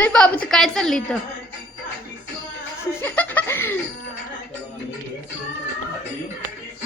धीरज बाबूच काय चाललंय इथं?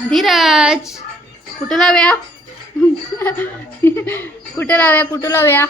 धीरज कुठं लाव्या? कुठं लाव्या कुठं लाव्या?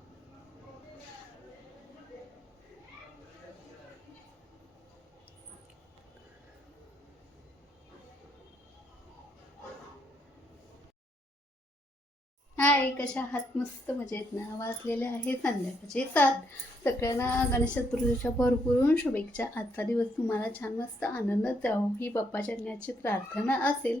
हाय कशा आहात मस्त मजेत ना वाचलेले आहे संध्याकाळचे सात. सगळ्यांना गणेश चतुर्थीच्या भरपूर शुभेच्छा. आजचा दिवस तुम्हाला छान मस्त आनंदात जावो. ही बाप्पा चरण्याची प्रार्थना असेल.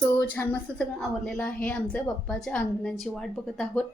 सो छान मस्त सगळं आवरलेलं आहे. आमचं बाप्पाच्या अंगणांची वाट बघत आहोत.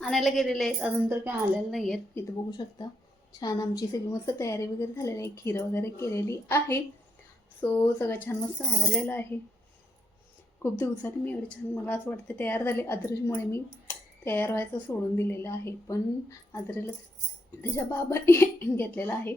आणायला गेलेले आहेत. अजून तर काय आलेलं नाही आहेत इथं बघू शकता. छान आमची सगळी मस्त तयारी वगैरे झालेली आहे. खीर वगैरे केलेली आहे. सो सगळं छान मस्त आवरलेलं आहे. खूप दिवसांनी मी एवढे छान मला असं वाटतं तयार झाले. अद्रजमुळे मी तयार व्हायचं सोडून दिलेलं आहे. पण अद्रेला त्याच्या बाबाने घेतलेलं आहे.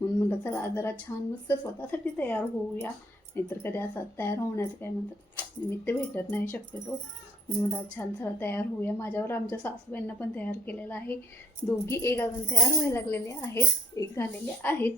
म्हणून म्हटलं चला आदरा छान मस्त स्वतःसाठी तयार होऊया. नाहीतर कधी असं तयार होण्याचं काय म्हणतात निमित्त भेटत नाही शक्यतो. म्हणून छान सगळं तयार होऊया. माझ्यावर आमच्या सासूबाईंना पण तयार केलेलं आहे. दोघी एक अजून तयार व्हायला लागलेले आहेत. एक झालेले आहेत.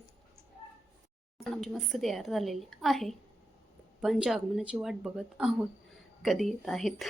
आमची मस्त तयार झालेली आहे. पप्पांच्या आगमनाची वाट बघत आहोत कधी येत आहेत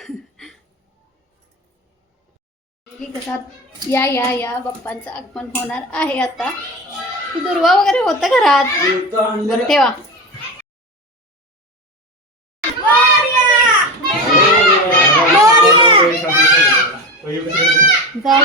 कसात या या या बाप्पांचं आगमन होणार आहे आता दुर्वा वगैरे होतं घरात बरं ठेवा जाऊ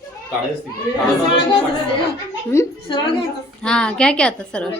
हा घ्या घ्या आता सरळ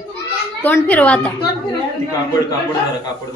तोंड फिरवा आता. कापड कापड जरा कापड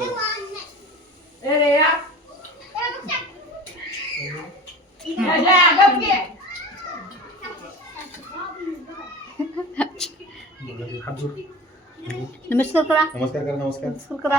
नमस्कार करा. नमस्कार करा नमस्कार. नमस्कार करा.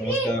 नमस्कार.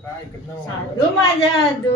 साधू माझा आदू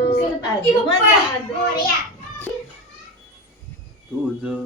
आदू माझा आदू. तुझं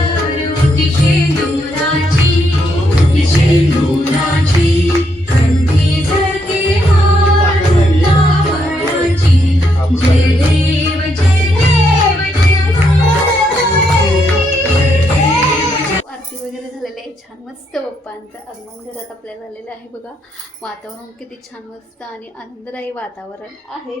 बाप्पांचं आगमन घरात आपल्याला झालेलं आहे बघा. वातावरण किती छान मस्त आणि आनंददायी वातावरण आहे.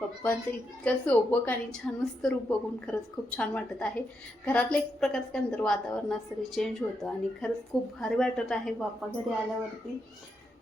पप्पांचं इतकं सोबक आणि छान मस्त रूप बघून खरंच खूप छान वाटत आहे. घरातलं एक प्रकारचं अंदर वातावरण असतं चेंज होतं आणि खरंच खूप भारी वाटत आहे. बाप्पा घरी आल्यावरती.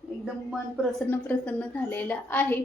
एकदम मन प्रसन्न प्रसन्न झालेलं आहे.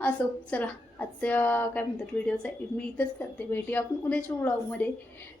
असो चला आजच्या काय म्हणतात व्हिडिओचा मी इथंच करते. भेटी आपण उद्याच्या व्लॉगमध्ये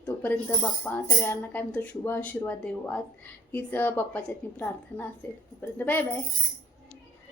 तोपर्यंत बाप्पा सगळ्यांना काय म्हणतात शुभ आशीर्वाद देऊ. आज हीच बाप्पाच्या प्रार्थना असेल. तोपर्यंत बाय बाय